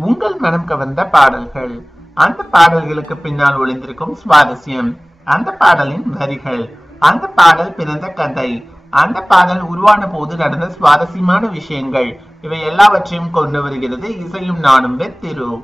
உங்கள் மனம் கவர்ந்த பாடல்கள். அந்த பாடல்களுக்கு பின்னால் ஒளிந்திருக்கும் சுவாரஸ்யம். அந்த பாடலின் வரிகள். அந்த பாடல் பிறந்த கதை. அந்த பாடல் உருவான போது நடந்த சுவாரஸ்யமான விஷயங்கள். இவை எல்லாவற்றையும் கொண்டு வருகிறது இசையும் நானும் வெத்திரு.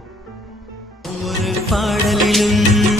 ஒவ்வொரு பாடலிலும்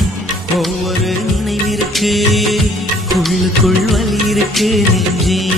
ஒவ்வொரு நினைவிருக்கு உள்ளுக்குள் வலி இருக்கு நெஞ்சே.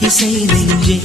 இசை நெஞ்சே.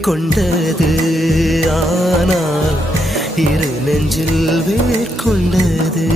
கொண்டது. ஆனால் இரு நெஞ்சில் வேர்கொண்டது